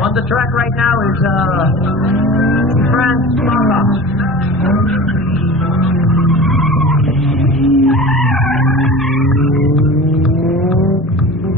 On the track right now is uh, Franz Mara.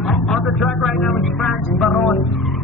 On on the track right now is Franz Baron.